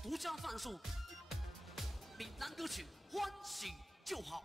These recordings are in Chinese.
独家放送闽南歌曲《欢喜就好》，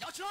摇起来！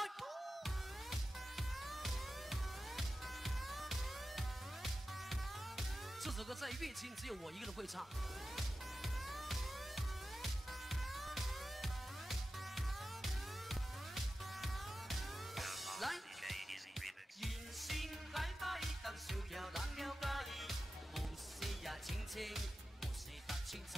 这首歌在乐清只有我一个人会唱。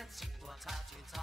多，咱生活差就知。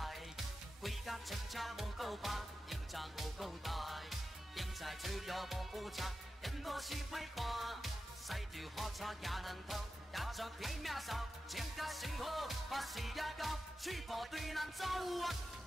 规家亲车无够白，用车无够大，用菜除了无好吃，电脑是歹看。驶着好车也能通，也全拼命扫，情甲生活，把事业到，去部队咱走！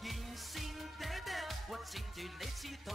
人生短短，我真正咧佚佗，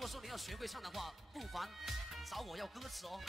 如果说你要学会唱的话，不妨找我要歌词哦，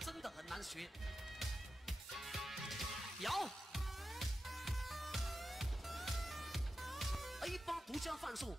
真的很难学。摇，A 八独家放送，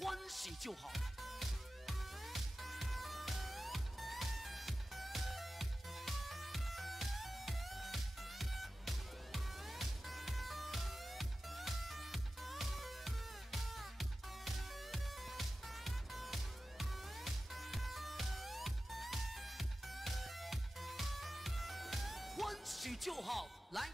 欢喜就好。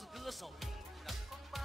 是歌手，有人讲歹，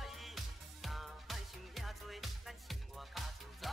若莫想遐多，咱生活较自在。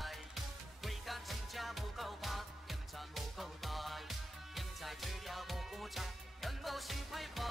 规家亲车无够拍，盐茶无够大，盐菜除了无好食，人无想歹看。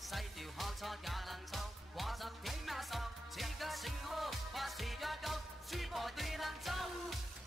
驶着好车也人操，外十天命扫，车甲生活，把事业到，水部队人走。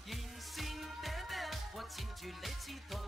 人生短短，我真就咧佚佗，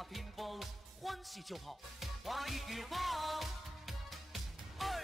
实嘛拼搏，欢喜就好。我已叫我，哎，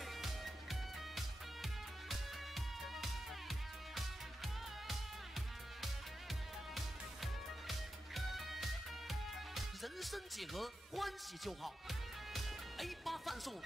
人生几何，欢喜就好。A 八放送，为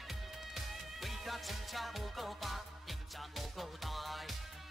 家亲戚无够巴，人家无够大，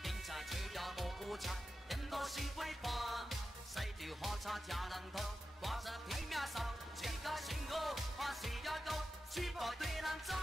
人家嘴也无够长，人多是尾巴，使着好茶吃人头，挂着拼命手，自家辛苦，怕事也高，嘴巴对人走，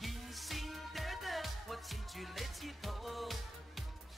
人生短短，我亲像咧佚佗，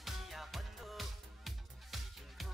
是呀烦恼，是辛苦，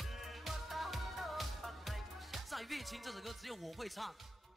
嗯，我到老把太不想在乐清这首歌只有我会唱，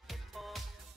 一步，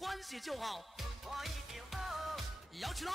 欢喜就好，我一定好。摇起来！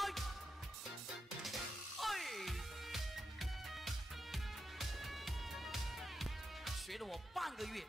学了我半个月。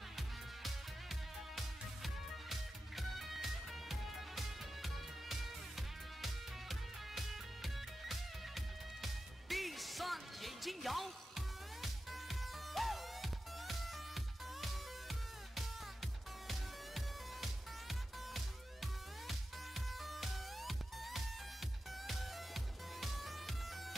闭上眼睛摇。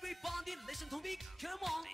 Everybody listen to me, come on.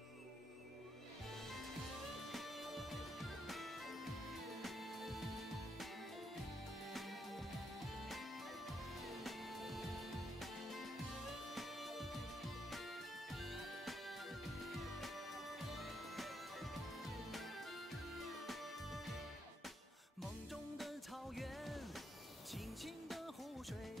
水，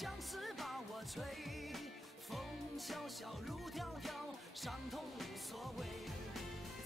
相思把我催。风萧萧，路迢迢，伤痛无所谓。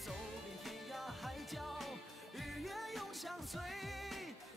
走遍天涯海角，日月永相随。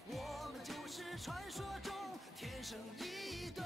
我们就是传说中天生一对。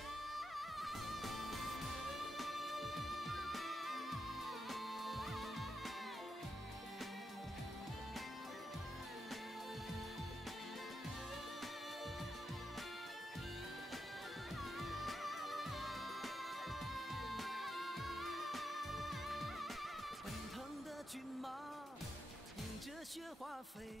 雪花飞，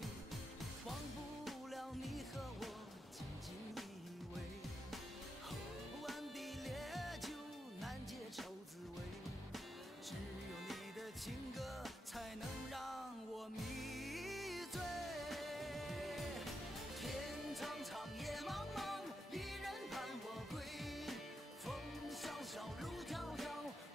忘不了你和我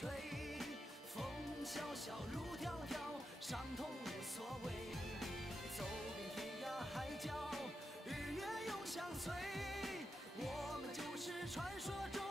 吹风萧萧路迢迢伤痛无所谓。走遍天涯海角日月永相随我们就是传说中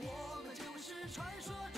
我们就是传说。